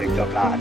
ritornare.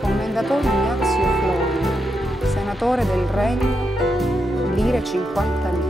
Commendatore Ignazio Flori, senatore del Regno, lire 50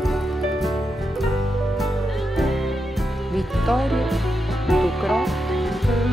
lire. Vittorio Ducrot,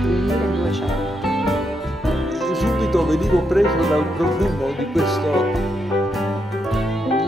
lire 200. subito venivo preso dal profumo di questo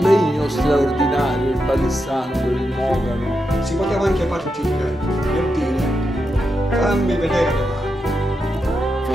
legno straordinario, il palissandro, il mogano. Si poteva anche partire per dire fammi vedere le mani.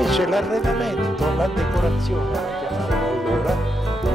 fece l'arredamento, la decorazione, la chiamavano allora,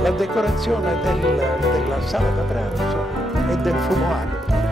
la decorazione del- della sala da pranzo e del fumoale.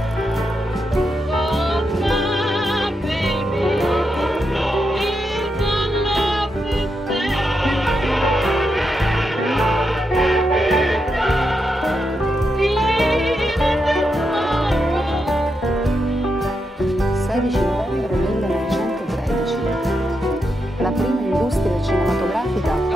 시죠